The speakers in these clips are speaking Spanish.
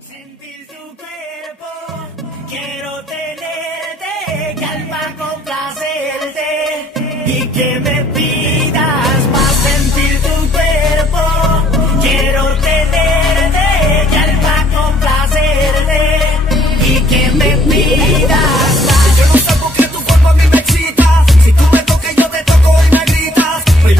sentir tu pena.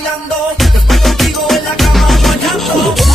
bailando, después contigo en la cama soñando.